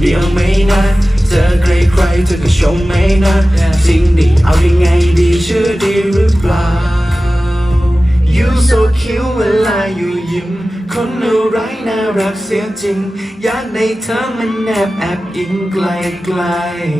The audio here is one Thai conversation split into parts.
เดียวไหมนะเจอใครใครๆเธอก็ชมไหมนะจริงดิเอายังไงดีชื่อดีหรือเปล่า You so cute เวลาอยู่ยิ้ม คนอะไรน่ารักเสียจริง อยากในเธอมันแนบแอบอิงไกลไกล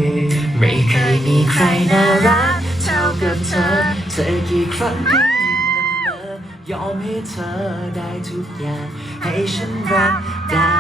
ๆไม่เคยมีใครน่ารักเท่ากับเธอ เธอกี่ครั้งก็ยิ่งละเมอยอมให้เธอได้ทุกอย่าง ให้ฉันรักได้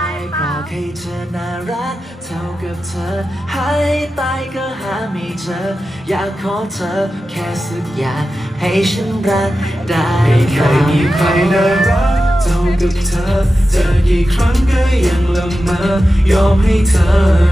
เปล่าแค่เธอน่ารักเท่ากับเธอให้ตายก็หาไม่เจอ อยากขอเธอแค่สักอย่างให้ฉันรักได้ไม่เคยมีใครน่ารักเท่ากับเธอ เจอกี่ครั้งก็ยังละเมอยอมให้เธอ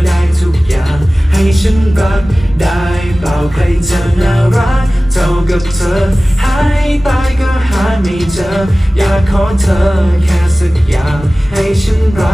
ได้ทุกอย่าง ให้ฉันรักได้เปล่าใครจะน่ารักเท่ากับเธอให้ตายก็หาไม่เจอ อยากขอเธอแค่สักอย่าง ให้ฉันรัก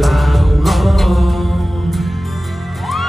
ปล่าโอ้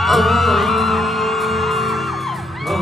โอ้โอ้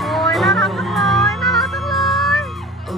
โอ้ยน่ารักจังเลยน่ารักจังเลยโอ้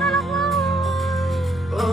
น่ารักมากเลยโอ้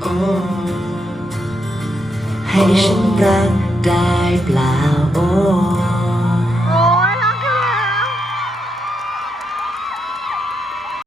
โอ้ให้ฉันรักได้เปล่าโอ้